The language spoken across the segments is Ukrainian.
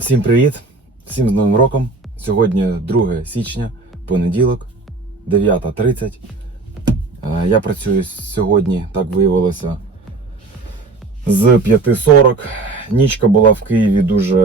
Всім привіт! Всім з Новим роком! Сьогодні 2 січня, понеділок, 9.30. Е, Я працюю сьогодні, так виявилося, з 5.40. Нічка була в Києві дуже.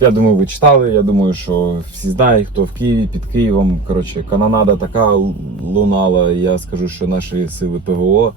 Я думаю, ви читали. Я думаю, що всі знають, хто в Києві під Києвом. Коротше, канонада така лунала. Я скажу, що наші сили ПВО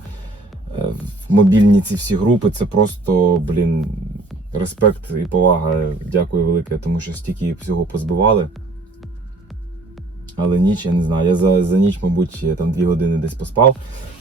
е, мобільні ці всі групи це просто, блін, респект і повага. Дякую велике, тому що стільки всього позбивали. Але ніч, я не знаю. Я за, за ніч, мабуть, я там 2 години десь поспав.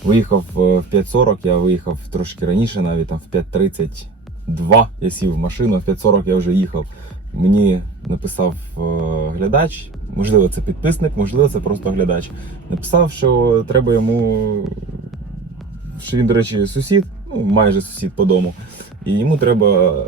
Виїхав е, в 5.40, я виїхав трошки раніше, навіть там в 5.32 я сів в машину, в 5.40 я вже їхав. Мені написав е, глядач, можливо, це підписник, можливо, це просто глядач. Написав, що треба йому, що він, до речі, сусід, ну майже сусід по дому. І йому треба е,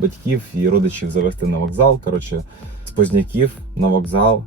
батьків і родичів завести на вокзал. Коротше, з Позняків на вокзал.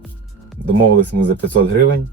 Домовились ми за 500 гривень.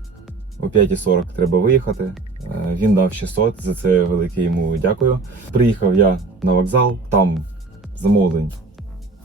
О 5.40 треба виїхати. Е, Він дав 600, за це велике йому дякую. Приїхав я на вокзал, там замовлень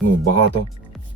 ну, багато.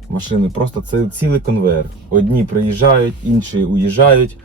Машини, просто це цілий конвейер. Одні приїжджають, інші уїжджають.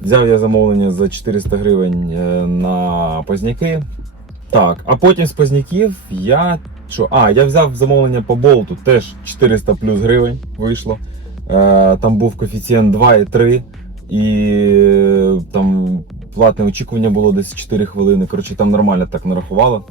Взяв я замовлення за 400 гривень е, на Позняки. Так, а потім з Позняків я. Що? А, я взяв замовлення по болту, теж 400 плюс гривень вийшло. Е, там був коефіцієнт 2,3 і е, там платне очікування було десь 4 хвилини. Коротше, там нормально так нарахувало.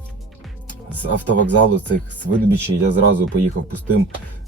З автовокзалу цих з Видобічі я зразу поїхав пустим.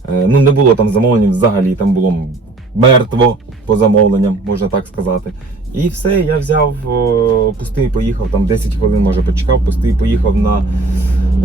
Е, ну, не було там замовлень взагалі, там було мертво по замовленням, можна так сказати. І все, я взяв пустий, поїхав там 10 хвилин, може почекав, пустий, поїхав на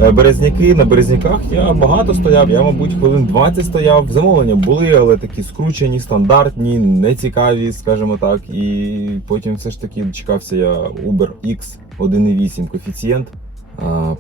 е, Березняки. На Березняках я багато стояв, я, мабуть, хвилин 20 стояв. Замовлення були, але такі скручені, стандартні, нецікаві, скажімо так. І потім все ж таки дочекався я Uber X 1.8 коефіцієнт.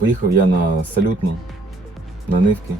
Поїхав я на салютну, на нивки.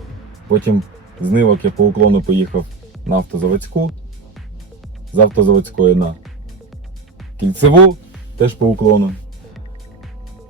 Потім з нивок я по уклону поїхав на автозаводську, з автозаводської на кільцеву, теж по уклону.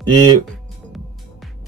І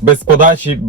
без подачі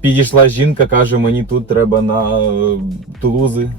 підійшла жінка, каже, мені тут треба на е, Тулузи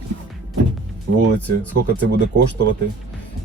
вулиці. Скільки це буде коштувати?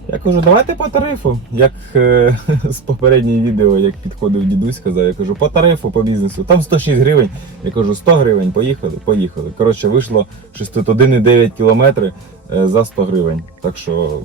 Я кажу, давайте по тарифу. Як е, з попереднього відео, як підходив дідусь, казав, я кажу, по тарифу, по бізнесу. Там 106 гривень. Я кажу, 100 гривень, поїхали, поїхали. Коротше, вийшло щось тут 1,9 кілометри е, за 100 гривень. Так що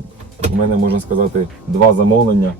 у мене можна сказати два замовлення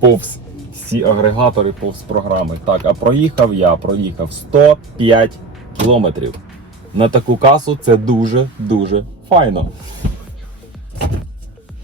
повз всі агрегатори, повз програми. Так, а проїхав я, проїхав 105 кілометрів. На таку касу це дуже-дуже файно.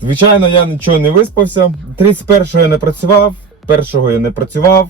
Звичайно, я нічого не виспався. 31-го я не працював, 1-го я не працював.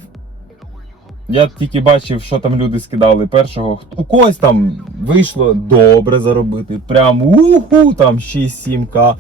Я тільки бачив, що там люди скидали першого. У когось там вийшло добре заробити. Прям уху, там 6-7к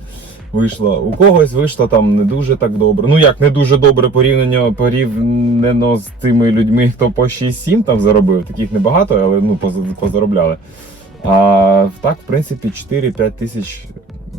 вийшло. У когось вийшло там не дуже так добре. Ну як не дуже добре порівняно порівняно з тими людьми, хто по 6-7 там заробив. Таких небагато, але ну позаробляли. А так, в принципі, 4-5 тисяч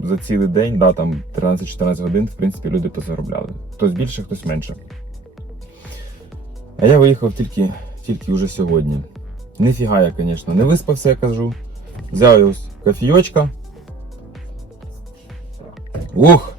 за цілий день, да, там 13-14 годин, в принципі, люди позаробляли. Хтось більше, хтось менше. А я виїхав тільки, тільки вже сьогодні. Ніфіга я, звісно, не виспався, я кажу. Взяв ось кофійочка. Ух!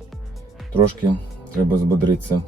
Трошки треба збодритися.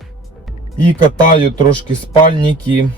І катаю трошки спальники.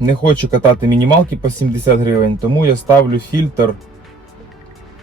Не хочу катати мінімалки по 70 гривень, тому я ставлю фільтр.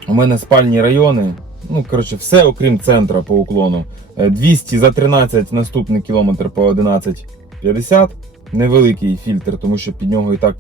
У мене спальні райони. Ну, коротше, все окрім центра по уклону. Е, 200 за 13 наступний кілометр по 11,50. Невеликий фільтр, тому що під нього і так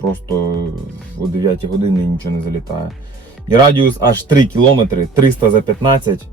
просто о 9 годині нічого не залітає. І радіус аж 3 кілометри, 300 за 15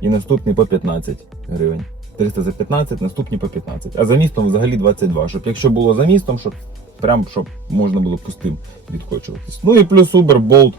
і наступний по 15 гривень. 300 за 15, наступні по 15. А за містом взагалі 22. Щоб якщо було за містом, щоб прям щоб можна було пустим відкочуватись. Ну і плюс Uber, Bolt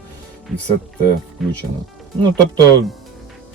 і все те включено. Ну, тобто,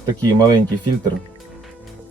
такий маленький фільтр,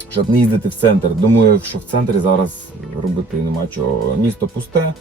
щоб не їздити в центр. Думаю, що в центрі зараз робити нема чого. Місто пусте,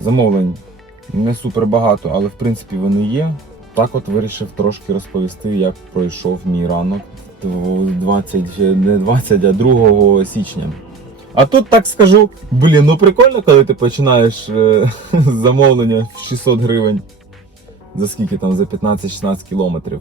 замовлень не супер багато, але в принципі вони є. Так от вирішив трошки розповісти, як пройшов мій ранок 20, не 20, а 2 січня. А тут так скажу, блін, ну прикольно, коли ти починаєш е, замовлення в 600 гривень. за скільки там, за 15-16 кілометрів.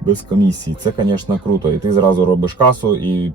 Без комісії. Це, звісно, круто. І ти зразу робиш касу і.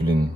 Блін.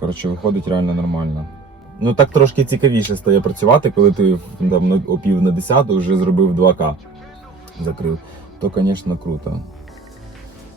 Коротше, виходить реально нормально. Ну так трошки цікавіше стає працювати, коли ти там о на 10 вже зробив 2К. Закрив. То, звісно, круто.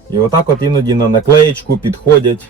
І отак от іноді на наклеєчку підходять.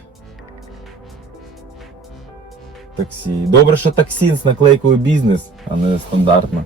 Таксі. Добре, що таксі з наклейкою бізнес, а не стандартно.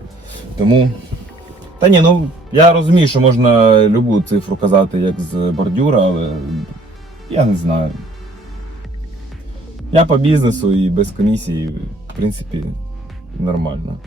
Тому. Та ні, ну я розумію, що можна любу цифру казати як з бордюра, але я не знаю. Я по бізнесу і без комісії, в принципі, нормально.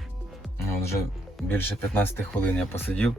Ну, Вже більше 15 хвилин я посидів.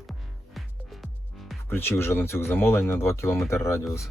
Включив вже ланцюг замовлень на 2 км радіус.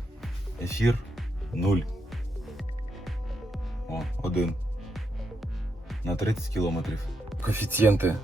Ефір 0. О, один. На 30 кілометрів. Коефіцієнти,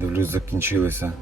дивлюсь, закінчилися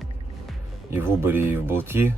і в Uber, і в болті.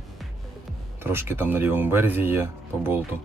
Трошки там на лівому березі є по болту.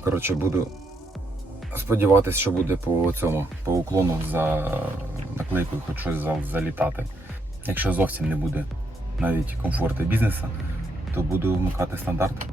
Коротше, буду сподіватися, що буде по цьому, по уклону за наклейкою хоч щось залітати. Якщо зовсім не буде навіть комфорту бізнесу, то буду вмикати стандарт.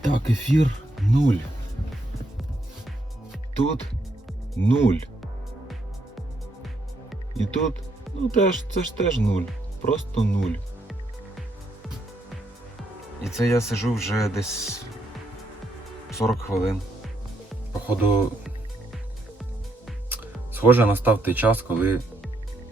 Так, ефір 0. Тут 0. І тут, ну теж, це ж теж 0. Просто 0. І це я сижу вже десь 40 хвилин. Походу, схоже, настав той час, коли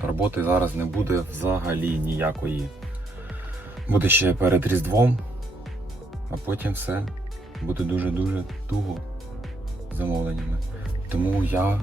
роботи зараз не буде взагалі ніякої. Буде ще перед Різдвом, а потім все буде дуже-дуже туго замовленнями. Тому я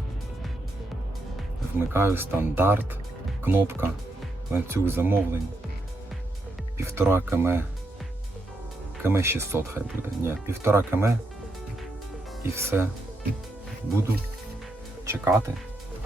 вмикаю стандарт, кнопка, ланцюг замовлень, півтора км, км 600 хай буде. Ні, півтора км і все. Буду чекати,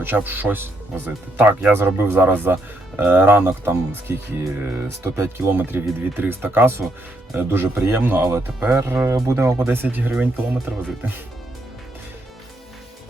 хоча б щось возити. Так, я зробив зараз за е, ранок там скільки е, 105 кілометрів від 2300 касу. Е, Дуже приємно, але тепер е, будемо по 10 гривень кілометр возити.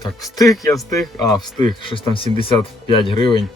Так, встиг, я встиг. А, встиг. Щось там 75 гривень,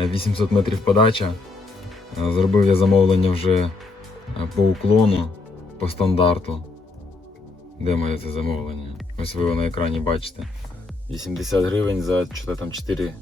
е, 800 метрів подача. Зробив я замовлення вже по уклону, по стандарту. Де моє це замовлення? Ось ви на екрані бачите. 80 гривень за там 4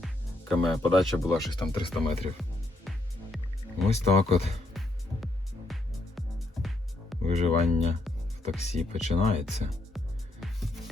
км. Подача була щось там 300 метрів. Ось так от. Виживання в таксі починається.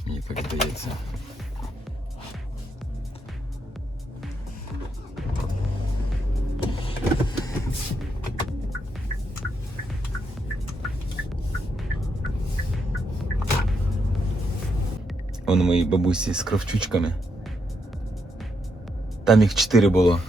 Мені так здається. Вон мої бабусі з кравчучками. Там їх 4 було.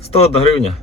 101 гривня.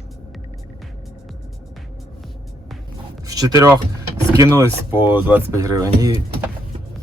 В чотирьох скинулись по 25 гривень і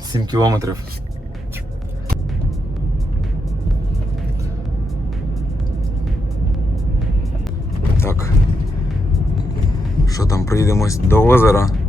7 кілометрів. Так. Що там, приїдемось до озера.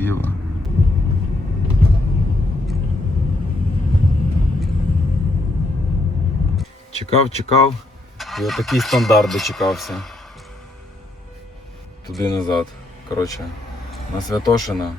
Києва. Чекав, чекав. І отакий стандарт дочекався. Туди назад. Коротше, на Святошина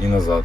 і назад.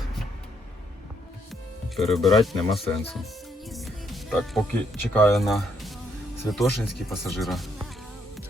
Перебирати нема сенсу. Так, поки чекаю на Святошинські пасажира.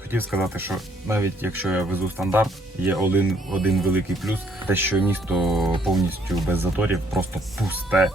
Хотів сказати, що навіть якщо я везу стандарт, є один, один великий плюс, те, що місто повністю без заторів, просто пусте.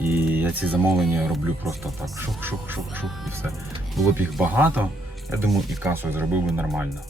І я ці замовлення роблю просто так. Шух-шух-шух-шух і все. Було б їх багато, я думаю, і касу зробив би нормально.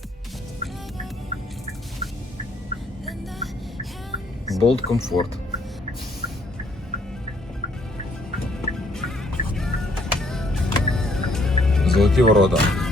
Bolt Comfort. Золоті ворота.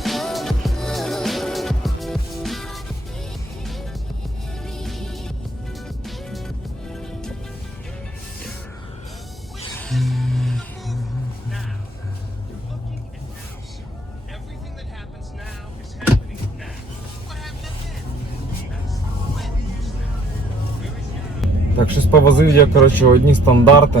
Так, щось повозив я, коротше, одні стандарти.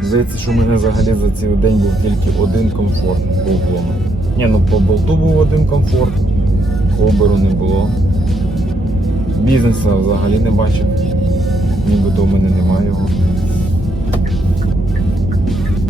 Здається, що в мене взагалі за цей день був тільки один комфорт по уклону. Ні, ну по болту був один комфорт, оберу не було. Бізнеса взагалі не бачив. Нібито в мене немає його.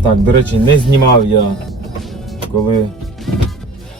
Так, до речі, не знімав я, коли,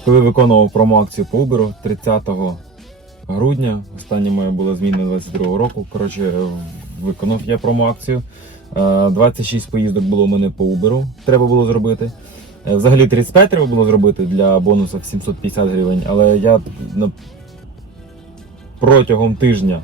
коли виконував промо-акцію по Uber 30 грудня. Остання моя була зміна 22-го року. Коротше, виконав я промо-акцію. Е, 26 поїздок було у мене по Uber, треба було зробити. Е, Взагалі 35 треба було зробити для бонусів 750 гривень, але я протягом тижня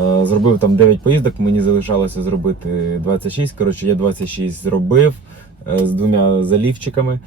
е, зробив там 9 поїздок, мені залишалося зробити 26. Коротше, я 26 зробив е, з двома залівчиками, е,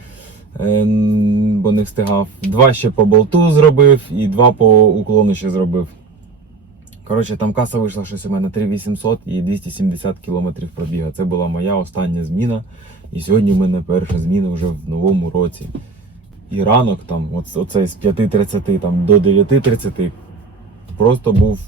бо не встигав. Два ще по болту зробив і два по уклону ще зробив. Коротше, там каса вийшла щось у мене 3800 і 270 кілометрів пробіга. Це була моя остання зміна. І сьогодні в мене перша зміна вже в новому році. І ранок там, оц- оцей з 5.30 там, до 9.30 просто був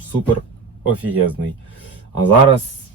супер офігезний. А зараз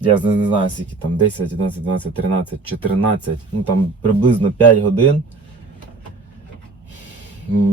я не, знаю, скільки там 10, 11, 12, 13, 14, ну там приблизно 5 годин.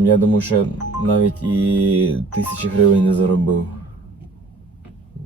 Я думаю, що навіть і тисячі гривень не заробив.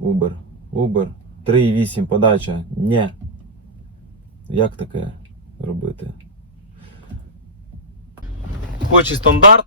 Uber. Uber. 3,8 подача. Ні. Як таке робити? Хоч і стандарт,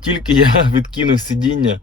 тільки я відкинув сидіння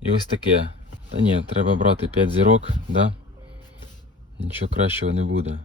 і ось таке. Та ні, треба брати 5 зірок, да? Нічого кращого не буде.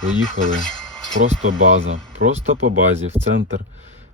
Поїхали. Просто база. Просто по базі в центр.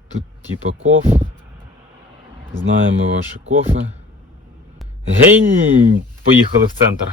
Тут типа коф. Знаємо ваші кофе. Гень! Поїхали в центр.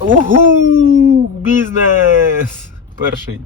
Угу! Бізнес! Перший.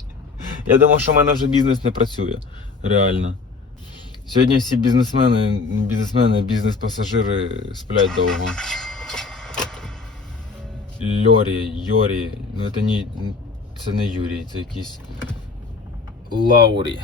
Я думав, що в мене вже бізнес не працює. Реально. Сьогодні всі бізнесмени, бізнесмени, бізнес-пасажири сплять довго. Льорі, Йорі. Ну це не, це не Юрій, це якийсь Лаурі.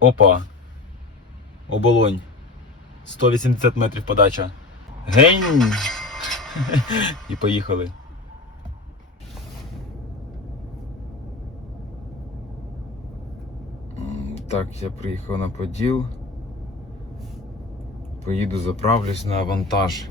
Опа. Оболонь. 180 метрів подача. Гень! І поїхали. Так, я приїхав на Поділ. Поїду заправлюсь на вантаж.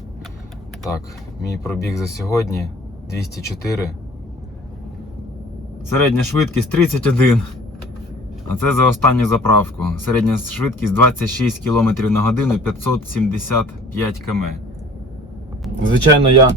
Так, мій пробіг за сьогодні 204. Середня швидкість 31. А це за останню заправку. Середня швидкість 26 км на годину 575 км. Звичайно, я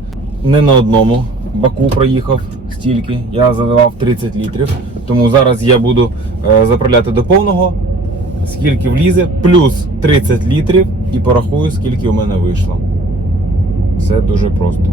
не на одному баку проїхав стільки. Я заливав 30 літрів. Тому зараз я буду е, заправляти до повного, скільки влізе, плюс 30 літрів і порахую, скільки у мене вийшло. Все дуже просто.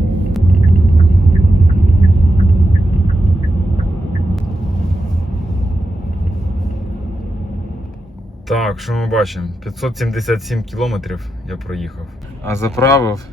Так, що ми бачимо? 577 кілометрів я проїхав. А заправив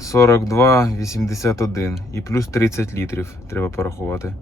42,81 і плюс 30 літрів треба порахувати.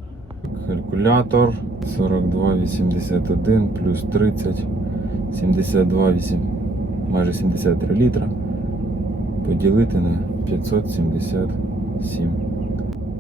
Калькулятор 42,81 плюс 30, 72,8, майже 73 літра. Поділити на 577.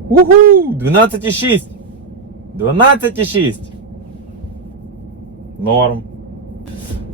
Угу! 12,6! 12,6! Норм.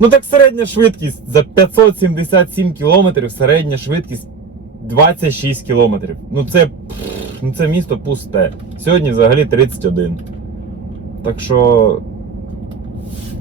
Ну так середня швидкість за 577 кілометрів, середня швидкість 26 кілометрів. Ну це, ну це місто пусте. Сьогодні взагалі 31. Так що,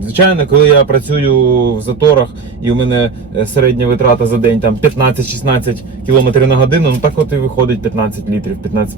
звичайно, коли я працюю в заторах і у мене е, середня витрата за день там 15-16 км на годину, ну так от і виходить 15 літрів, 15,5,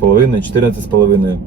14,5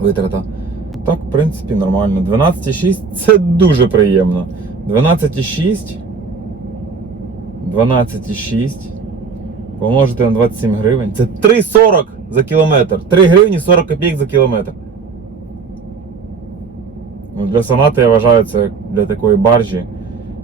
витрата. Так, в принципі, нормально. 12,6 це дуже приємно. 12,6. 12,6. Помножити на 27 гривень. Це 3,40 за кілометр. 3 гривні 40 копійок за кілометр. Ну, для сонати я вважаю це для такої баржі.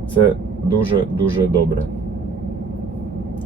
Це дуже-дуже добре.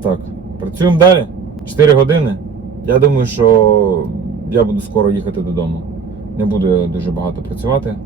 Так, працюємо далі. 4 години. Я думаю, що я буду скоро їхати додому. Не буду дуже багато працювати.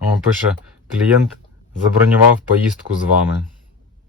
О, пише, клієнт забронював поїздку з вами.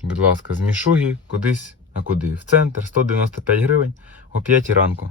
будь ласка, з Мішуги кудись, а куди? В центр 195 гривень о 5 ранку.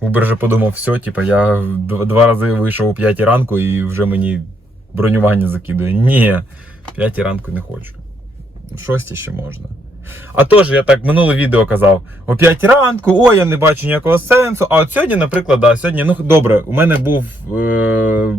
Убер же подумав, все, типа, я два рази вийшов о 5 ранку і вже мені бронювання закидує. Ні, 5 ранку не хочу. В 6 ще можна. А тож я так минуле відео казав: о 5 ранку, ой, я не бачу ніякого сенсу. А от сьогодні, наприклад, да, сьогодні, ну добре, у мене був е-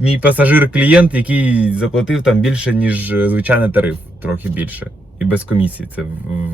мій пасажир-клієнт, який заплатив там більше, ніж е, звичайний тариф, трохи більше. І без комісії це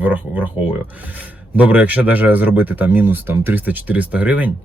врах- враховую. Добре, якщо навіть зробити там мінус там 300-400 гривень,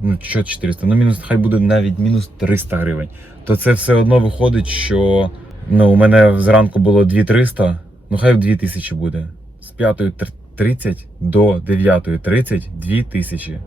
ну що 400, ну мінус хай буде навіть мінус 300 гривень, то це все одно виходить, що ну, у мене зранку було 2300, ну хай 2000 буде. З 5.30 до 9.30 2000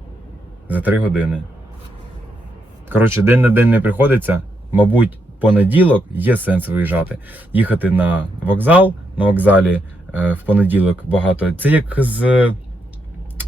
за 3 години. Коротше, день на день не приходиться. Мабуть, понеділок є сенс виїжджати. Їхати на вокзал. На вокзалі е, в понеділок багато. Це як з.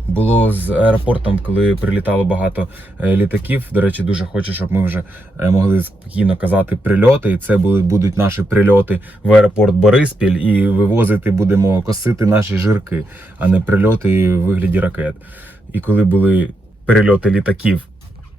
Було з аеропортом, коли прилітало багато е, літаків. До речі, дуже хочу, щоб ми вже е, могли спокійно казати прильоти. І це були, будуть наші прильоти в аеропорт Бориспіль, і вивозити будемо косити наші жирки, а не прильоти в вигляді ракет. І коли були перельоти літаків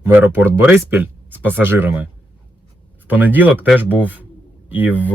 в аеропорт Бориспіль з пасажирами, в понеділок теж був і в,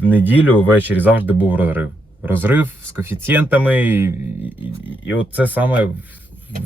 в неділю ввечері завжди був розрив. Розрив з коефіцієнтами, і, і, і от саме в,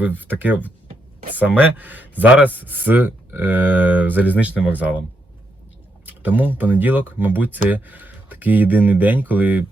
в таке саме зараз з е, залізничним вокзалом. Тому понеділок, мабуть, це такий єдиний день, коли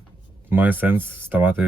має сенс вставати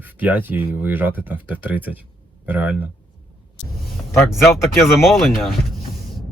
в 5 і виїжджати там в 5.30. Реально. Так, взяв таке замовлення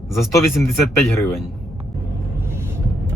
за 185 гривень.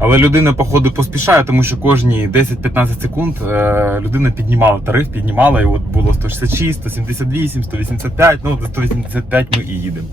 Але людина, походу, поспішає, тому що кожні 10-15 секунд е, людина піднімала тариф, піднімала, і от було 166, 178, 185, ну до 185 ми і їдемо.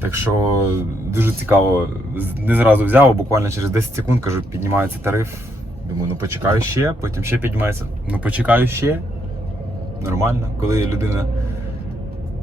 Так що дуже цікаво. Не зразу взяв, а буквально через 10 секунд кажу, піднімається тариф. Думаю, ну почекаю ще, потім ще піднімається. Ну почекаю ще. Нормально. Коли людина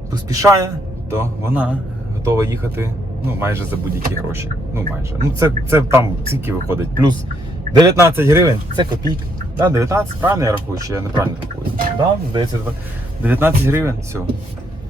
поспішає, то вона готова їхати ну, майже за будь-які гроші. Ну, майже. Ну, це, це там скільки виходить. Плюс 19 гривень це копійка. Да, 19, правильно я рахую, чи я неправильно рахую? Да, здається, 19 гривень, все.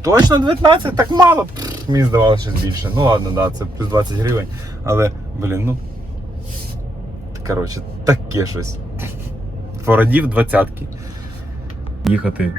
Точно 19? Так мало. Пф, Мені здавалося щось більше. Ну ладно, да, це плюс 20 гривень. Але, блін, ну. Коротше, таке щось. Порадів двадцятки. Їхати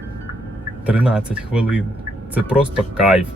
13 хвилин. Це просто кайф.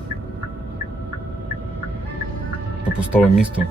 По пустому місту.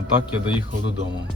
Отак я доїхав додому.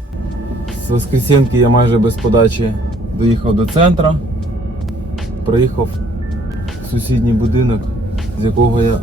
З Воскресенки я майже без подачі доїхав до центра. Проїхав в сусідній будинок, з якого я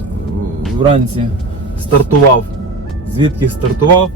вранці стартував. Звідки стартував,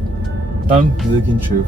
там закінчив.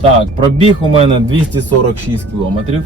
Так, пробіг у мене 246 кілометрів.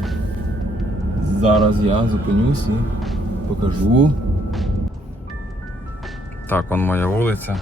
Зараз я зупинюсь і покажу. Так, он моя вулиця.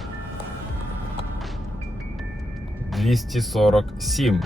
247.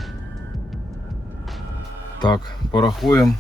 Так, порахуємо.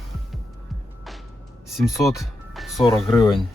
740 гривень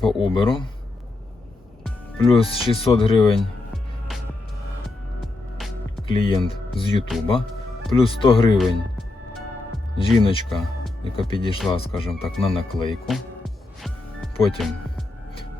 по Uber. Плюс 600 гривень клієнт з Ютуба. Плюс 100 гривень жіночка, яка підійшла, скажімо так, на наклейку. Потім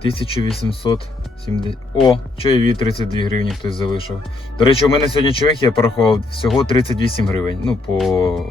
1870. О, чайові 32 гривні хтось залишив. До речі, у мене сьогодні чоловік я порахував всього 38 гривень. Ну, по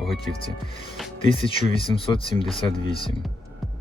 готівці. 1878.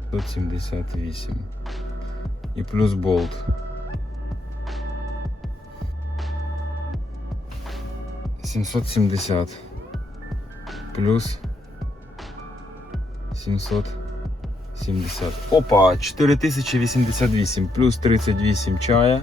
178. І плюс болт. 770. Плюс 770. Опа, 4088 плюс 38 чая.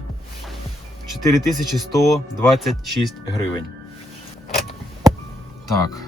4126 гривень. Так,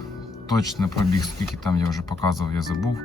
точно пробіг, скільки там я вже показував, я забув.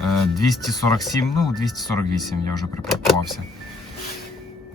Е, 247, ну 248 я вже припаркувався.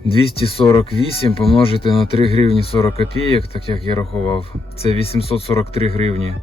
248 помножити на 3 гривні 40 копійок, так як я рахував, це 843 гривні.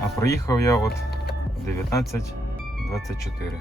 А проїхав я от 19,24.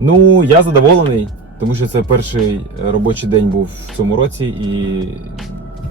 Ну, я задоволений, тому що це перший робочий день був в цьому році, і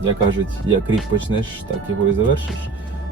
як кажуть, як рік почнеш, так його і завершиш.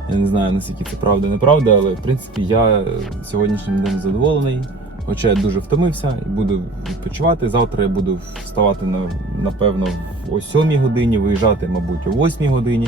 Я не знаю, наскільки це правда, неправда, але в принципі я сьогоднішнім днем задоволений. Хоча я дуже втомився і буду відпочивати. Завтра я буду вставати на, напевно о 7 годині, виїжджати, мабуть, о 8 годині.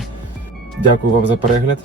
Дякую вам за перегляд.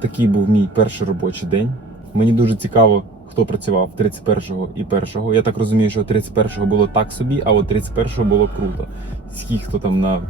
Такий був мій перший робочий день. Мені дуже цікаво, хто працював 31-го і 1-го. Я так розумію, що 31-го було так собі, а от 31-го було круто. Скільки хто там на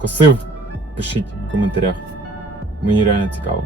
косив, пишіть в коментарях. Мені реально цікаво.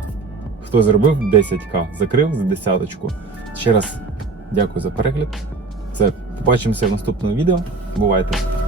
Хто зробив 10к, закрив за десяточку. Ще раз дякую за перегляд. Це побачимося в наступному відео. Бувайте!